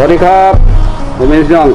วัสดีครับผมเป็นพี่น้อง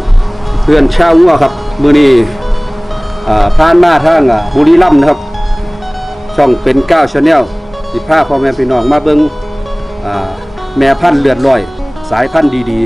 เพื่อนชาวงัวครับ มือนี้อ่าผ่านมาทางอ่าบุรีรัมย์นะครับ ช่องเป็นก้าวชาแนลสิพาพ่อแม่พี่น้องมาเบิ้งอ่าแม่พันธุ์เลือดลอย สายพันธุ์ดี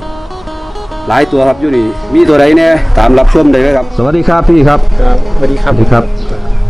ๆ หลายตัวครับอยู่นี่มีตัวใดเนี่ยตามรับชมได้เลยครับ สวัสดีครับพี่ครับครับสวัสดีครับสวัสดีครับ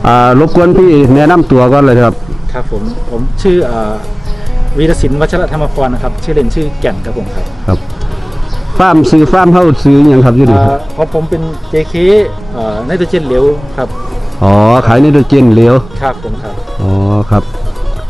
อ่ารบกวนพี่แนะนำตัวก่อนเลยครับ ครับผมผมชื่อเอ่อวีรศิลป์วัชรธรรมพรนะครับ ชื่อเล่นชื่อแก่นครับผมครับครับ ฟาร์มซื้อฟาร์มเฮาซื้ออหยังครับอยู่นี่ครับเอ่อของผมเป็น JK เอ่อไนโตรเจนเหลวครับ อ๋อขายไนโตรเจนเหลวครับผมครับ อ๋อครับ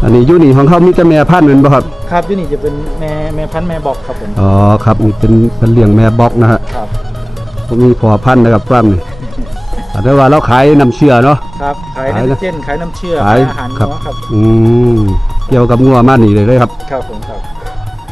อันนี้อยู่นี่ของเขามีแต่แม่พันธุ์เป็นบ่ครับ ครับที่นี่จะเป็นแม่แม่พันธุ์แม่บอกครับผม อ๋อครับนี่เป็นเป็นเลี้ยงแม่บล็อกนะฮะครับ ผมมีพอพันธุ์นะครับฟาร์มนี่แต่ว่าเราขายน้ำเชื่อเนาะ ครับ ขายไนขายโตนะรเจน ขายน้ำเชื่อขายอาหารครับ เนาะครับ อืมเกี่ยวกับงัวมานี่เลยเลยครับ ครับผมครับ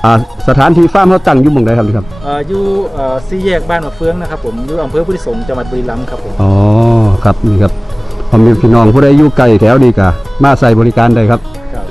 อ่าสถานที่ฟาร์มเขาตั้งอยู่หม่องใดครับนี่ครับ เอ่ออยู่เอ่อสี่แยกบ้านมะเฟืองนะครับผมอยู่อำเภอพุทธิสงฆ์จังหวัดบุรีรัมย์ครับผมอ๋อครับนี่ครับผมมีพี่น้องผู้ใดอยู่ไกลแถวนี้ก็มาใส่บริการได้ครับ ครับ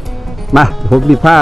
มาผมมีผ้า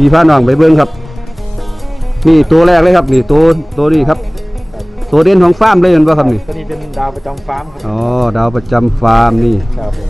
มีผ้าน้องไปเบิ้งครับ นี่ตัวแรกเลยครับ นี่ตัวตัวนี้ครับครับตัวเด่นของฟาร์มเลยเห็นป่ะครับนี่ตัวนี้เป็นดาวประจำฟาร์มครับอ๋อดาวประจำฟาร์มนี่ ครับผม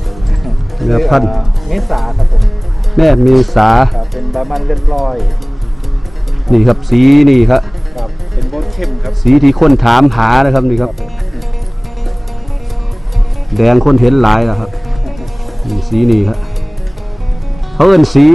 เนื้อพันธุ์ชื่เมษาครับผมแม่เมษาครับเป็นบามันเลือดลอย นี่ครับสีนี่ครับ ครับเป็นโบนเข้มครับสีที่คนถามหานะครับนี่ครับ แดงคนเห็นหลายแล้วครับนี่สีนี่ครับเขาเอิ้นสี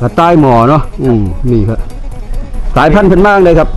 กระต่ายหมอเนาะอืมนี่ครับสายพันธุ์เป็นมากเลยครับ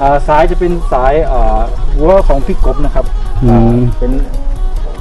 อ่าสายจะเป็นสายอ่าวัวของพี่กบนะครับอืม อ่าเป็น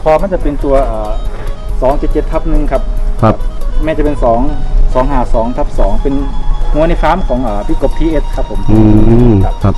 คอมันจะเป็นตัวสองเจ็ดเจ็ดทับหนึ่งครับ ครับ แม่จะเป็นสองสองหาสองทับสองเป็น งัวในฟาร์มของอ่าพี่กบทีเอสครับผมอืมครับ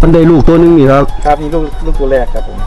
มันได้ลูกตัวหนึงนี่ครับ ครับนี่ลูกลูกตัวแรกครับผม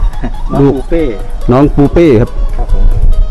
น้องลูก ปูเป้น้องปูเป้ครับครับผม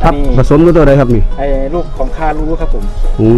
ทับอันผนี้สมกับตัวใดครับนี่ไอ้ลูกของคารูครับผม อื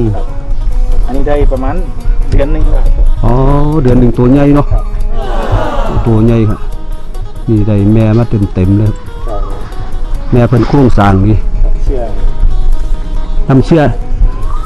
มอันนี้ได้ประมาณเดือนหนึ่งครับผมอ๋อเดือนหนึ่งตัวใหญ่เนาะครับตัวใหญ่ครับนี่ได้แม่มาเต็มเต็มๆเลยครับครับแม่เพิ่นโครงสร้างนี่เชื่อน้ำเชื่อ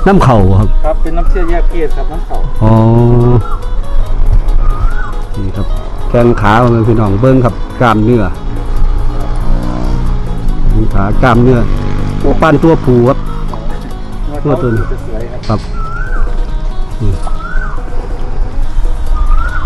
น้ำเข่าครับ ครับเป็นน้ำเชื่อแยกเพศครับน้ำเขาอ๋อ นี่ครับ แข้งขาของมันพี่น้องเบิ้งครับกล้ามเนื้อแข้งขากล้ามเนื้อตัวปั้นตัวผูครับงัวตัวเขานี้จะสวยครับครับนี่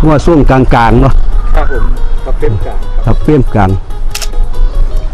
ว่าช่วงกลางๆเนาะครับผมกับเป็นกลางครับครับเฟ้มกลาง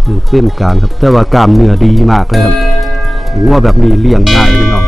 นี่เฟ้มกลางครับ แต่ว่ากล้ามเนื้อดีมากเลยครับว่าแบบนี้เลี้ยงง่ายพี่น้อง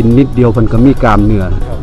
กินนิดเดียวมันก็มีกล้ามเนื้อครับ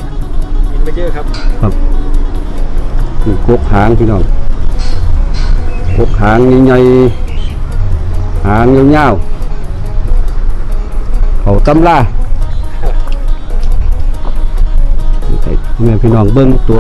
กินไม่เยอะครับครับนี่กกหางพี่น้องกกหางใหญ่ๆหางยาวๆเขาตำล่าให้แม่พี่น้องเบิ้งตัว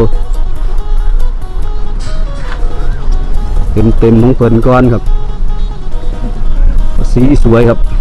เต็มเต็มๆของเพิ่นก้อนครับ สีสวยครับ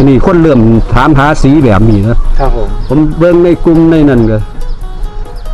ทีนี่คนเริ่มถามหาสีแบบนี้นะครับผมผมเบิ่งในกลุ่มในนั่นก็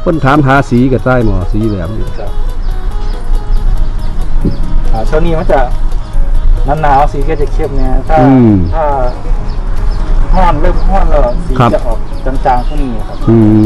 คนถามหาสีกับใต้หมอสีแบบนี้ครับอ่าช่วงนี้มันจะหนาวๆสีก็จะเข้มเนี่ยถ้าอืมถ้าห้อนเริ่มห้อนแล้วสีครับ จะออกจางๆพวกนี้ครับ อืม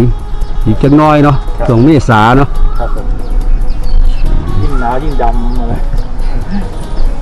อีกจักหน้อยเนาะครับ ช่วงเมษาเนาะครับผมยิ่งหนาวยิ่งดำอะไร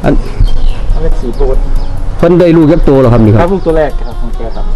อัน มันเป็นสีโบด เพิ่นได้ลูกยักตัวแล้วครับนี่คครัรับบลูกตัวแรกครับของแกครับ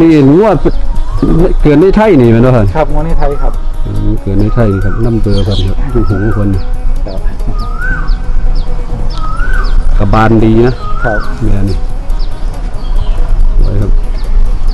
นี่งัวเกิดในไทยนี่แม่นบ่ครับครับงวนี่ไทยครับอืมเกิดในไทยนี่ครับน้ำเบอร์เพิ่นครับอยู่หูเพิ่นนี่ครับกระบาลดีนะครับแม่นี่สวยครับ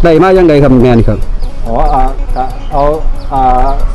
ได้มายังไงครับแม่นี่ครับ อ๋ออ่าก็เอาอ่า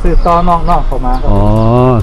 ซื้อต่อนอกนอกเข้ามาครับอ๋อ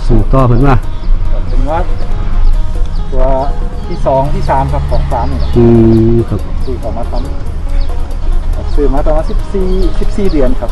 สู่ต่อเพิ่นมาเป็นว่าตัว ที่สองที่สามครับของฟาร์มนี่แหละอืมครับซื้อเข้ามาทำซื้อมาตอนมาสิบสี่สิบสี่เดือนครับ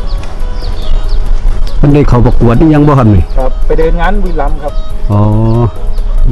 เพิ่นได้เข้าประกวดนี่ยังบ่ครับนี่ครับ ไปเดินงานบุรีรัมย์ครับอ๋อ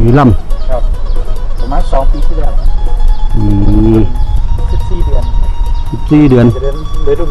มีลครับประมาณสองปีที่แล้วำอืมสิบสี่เดือนสี่เดือนจะเดินเดินรุ่น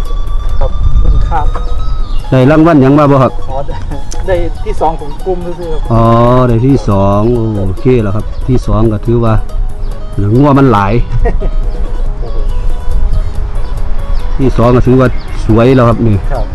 ครับรุ่นข้ามได้รางวัลหยังมาบ่ครับออส ได้ที่สองของกลุ่มซื่อๆครับอ๋อได้ที่สองโอเคแล้วครับ ที่สองก็ถือว่าหนังงัวมันหลาย ที่สองก็ถือว่าสวยแล้วครับนี่ครับ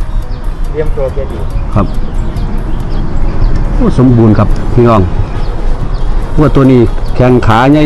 เตรียมตัวแกดีครับโอ้สมบูรณ์ครับพี่น้องวัวตัวนี้แข้งขาใหญ่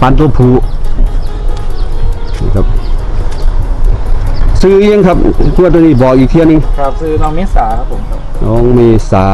ปานตัวผู้ ซื้อเองครับวัวตัวนี้บอกอีกเทียหนึงครับซื้อน้องเมษาครับผมครับน้องเมษา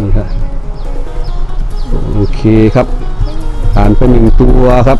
นี่ครับโอเคครับผ่านไปหนึ่งตัวครับ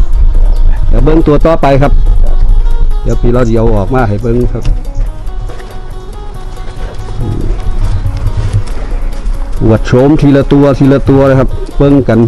เดี๋ยวเบิ้งตัวต่อไปครับ เดี๋ยวพี่เราเดียวออกมาให้เบิ้งครับอืมอวดโฉมทีละตัวทีละตัวเลยครับ เบิ้งกัน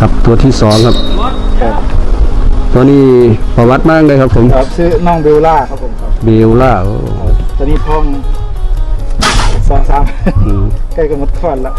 ครับตัวที่สองครับครับ ตัวนี้ประวัติมากเลยครับผมครับซื้อน้องเบลล่าครับผมครับเบลล่าโอ้ตอนนี้ท้องสองสามอืมใกล้จะหมดคลอดแล้ว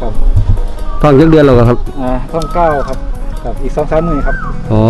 ครับท้องจักเดือนแล้วครับอ่าท้องเก้าครับครับอีกสองสามหมื่นครับอ๋อ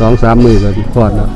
สองสามหมื่นก็ที่คลอดแล้ว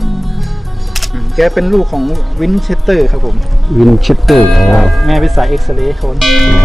แกเป็นลูกของวินเชสเตอร์ครับผมวินเชสเตอร์อ๋อแม่เป็นสายเอ็กซเรย์คนอ๋อ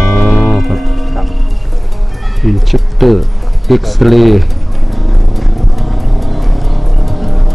ครับครับวินเชสเตอร์เอ็กซเรย์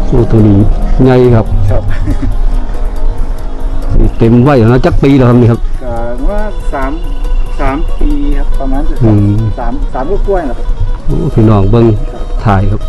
โอ้ตัวนี้ใหญ่ครับครับนี่เต็มไว้แล้วนะจักปีแล้วครับนี่ครับก็ว่าสามสามปีครับประมาณจะอืมสามสามลูกกล้วยนะครับโอ้พี่น้องเบิ้งถ่ายครับ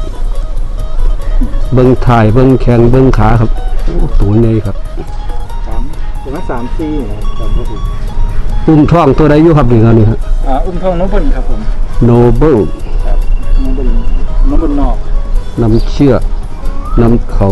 เบิ้งถ่ายเบิ้งแข้งเบิ้งขาครับโอ้ตัวใหญ่ครับ สามประมาณสามปีนะครับสามปีอุ้มท้องตัวใดอยู่ครับนี่ครับนี่ครับอ่าอุ้มทองน้องบนครับผมโนเบิลครับน้องบนน้องบนนอก นำเชื่อ นำเขา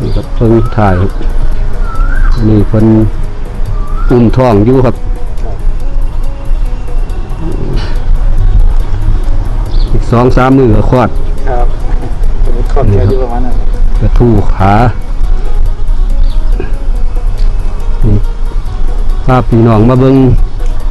นี่ครับเพิ่งถ่ายครับนี่เพิ่นอุ้มท้องอยู่ครับอีกสองสามมือก็คลอดครับเป็นครอบครัวอยู่ประมาณนั้นกระทู้ขานี่พาพี่น้องมาเบิ่ง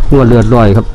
หัวเลือดลอยครับ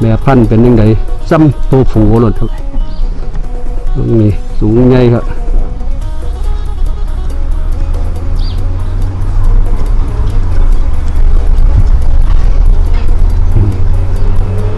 แม่พันธุ์เป็นยังไงซ้ำตัวผูหลดครับ เบิ่งนี่สูงใหญ่ครับ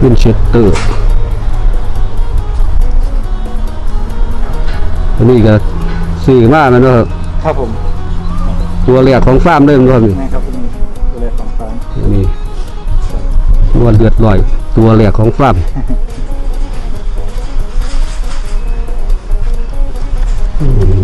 วินเชสเตอร์อันนี้ก็ซื้อมาแมันว่าครับผม ตัวแรกของฟาร์มเริ่มด้วยนี่นี่ครับนี่ตัวเลขของฟ้าอันนี่ตัวเลือดลอย ตัวแรกของฟาร์ม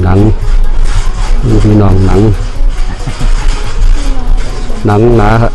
หนังนี่พี่น้องหนัง หนังหนาครับ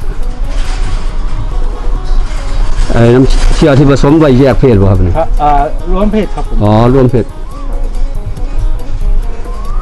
ไอ้น้ำเชื่อที่ผสมไว้แยกเพศบ่ครับนี่ครับอ่ารวมเพศครับผมอ๋อรวมเพศ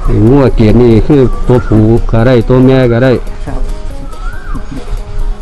ไอ้งัวเกียรนี่คือตัวผู้ก็ได้ตัวแม่ก็ได้ครับ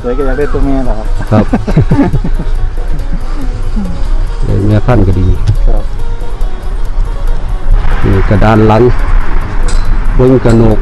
สวยก็อยากได้ตัวแม่เหรอครับ ครับไอ้แม่พันธุ์ก็ดีครับ นี่กระดานหลังเบิ้งกระโหนก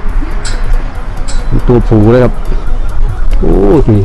ตัวผูเลยครับ โอ้พี่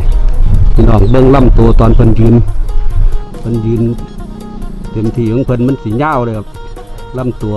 พี่น้องเบิ้งล่ำตัวตอนเพิ่นยืนเพิ่นยืนเต็มที่ของเพิ่นมันสีเยาเลยครับล่ำตัว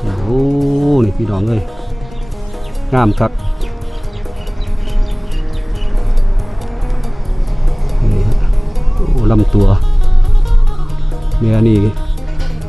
โอ้นี่พี่น้องเอ้ยงามครับนี่โอ้ลำตัวเมียนี่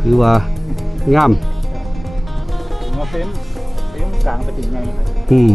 คือว่า งามผมว่าเฟ้มเฟ้มกลางไปถึงไงครับอืม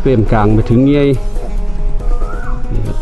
เฟรมกลางไปถึงเงี้ยนี่ครับ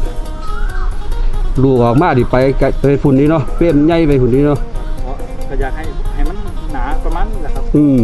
ลูกออกมาดิไปไกลไปฝุ่นนี้เนาะเฟรมใหญ่ไปฝุ่นนี้เนาะเพราะก็อยากให้ให้มันหนาประมาณนี้แหละครับ อืม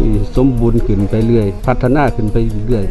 นี่สมบูรณ์ขึ้นไปเรื่อย พัฒนาขึ้นไปเรื่อย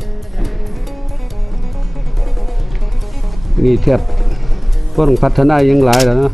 นี่แทบก็ต้องพัฒนายังหลายแล้วเนาะ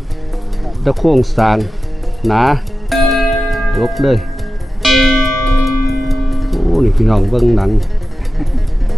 ตะโค้งสร้าง หนาลกเลยโอ้นี่พี่น้องเบิ่งหนัง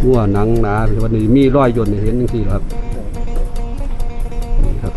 งัวหนังหนาวันนี้มีรอยยนต์ให้เห็นจังซี่ครับนี่ครับ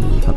นี่ครับ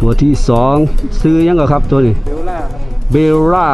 ตัวที่สองซื้อยังก็ครับตัวนี้เบลล่าครับผมเบลล่า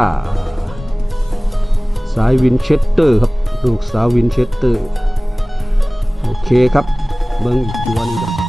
สายวินเชสเตอร์ครับ ลูกสาววินเชสเตอร์ โอเคครับ เบิ้งอีกตัวหนึงครับ